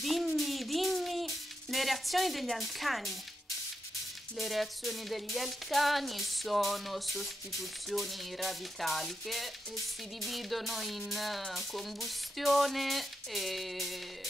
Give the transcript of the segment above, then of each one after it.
Dimmi, dimmi le reazioni degli alcani. Le reazioni degli alcani sono sostituzioni radicaliche e si dividono in eh, combustione e...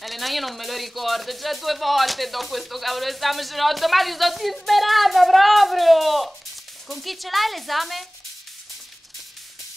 Elena, io non me lo ricordo, già due volte do questo cavolo esame, ce l'ho domani, sono disperata proprio! Con chi ce l'hai l'esame?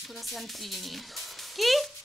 Con la Santini. Chi?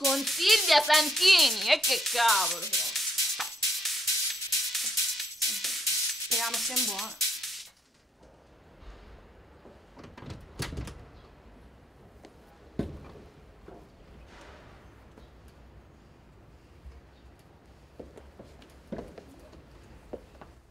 Con Silvia Santini, e che cavolo! però. Speriamo sia buono.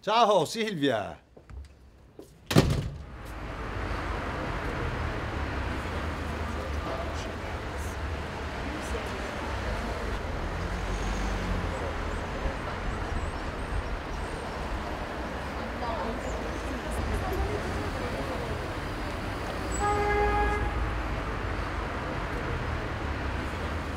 Ciao Silvia!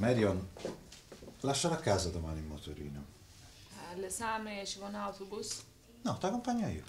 Marion, lasciala a casa domani in motorino. All'esame ci vuole un autobus? No, ti accompagno io.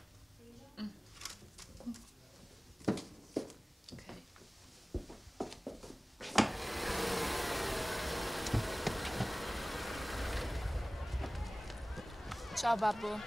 Ciao babbo.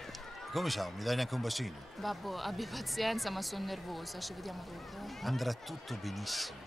Come ciao, mi dai neanche un bacino? Babbo, abbi pazienza, ma sono nervosa. Ci vediamo dopo. Andrà tutto benissimo.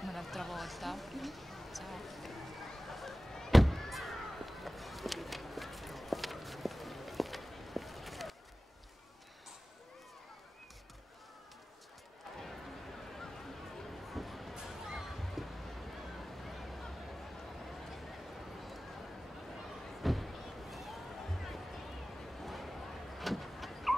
Come l'altra volta. Ciao.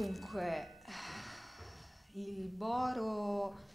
Dunque, il boro...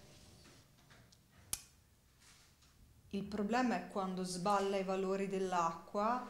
Il problema è quando sballa i valori dell'acqua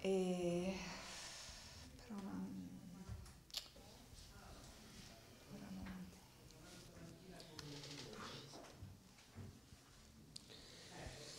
e...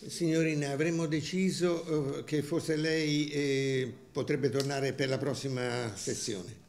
Signorina, avremmo deciso eh, che forse lei eh, potrebbe tornare per la prossima sessione.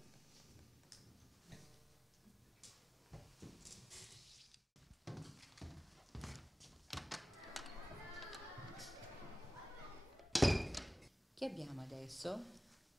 Chi abbiamo adesso?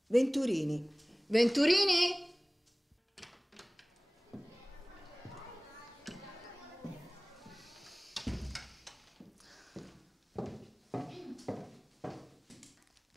Venturini. Venturini?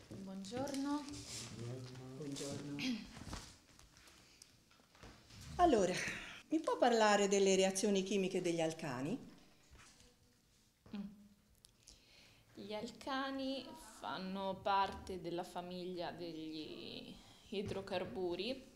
Buongiorno. Buongiorno. Allora, mi può parlare delle reazioni chimiche degli alcani? Gli alcani fanno parte della famiglia degli idrocarburi.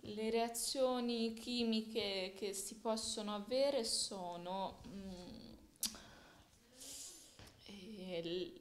Le reazioni chimiche che si possono avere sono mm,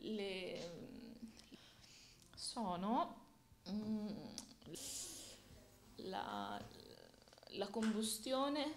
le, sono mm, la, la combustione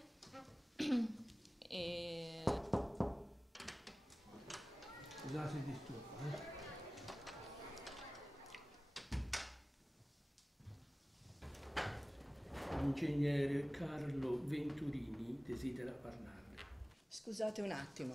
e Scusate il disturbo, eh. L'ingegnere Carlo Venturini desidera parlarle. Scusate un attimo.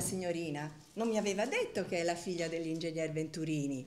Allora signorina, non mi aveva detto che è la figlia dell'ingegner Venturini.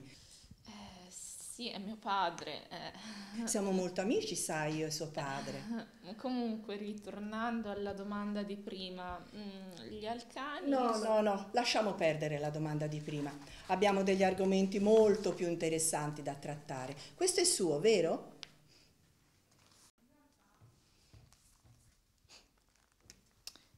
Eh, sì, è mio padre. eh. Siamo molto amici, sai, io e suo padre. Comunque, ritornando alla domanda di prima, mm, gli alcani... No, no, no, lasciamo perdere la domanda di prima. Abbiamo degli argomenti molto più interessanti da trattare. Questo è suo, vero?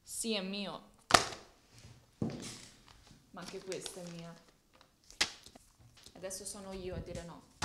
Sì, è mio. Ma anche questa è mia. Adesso sono io a dire no.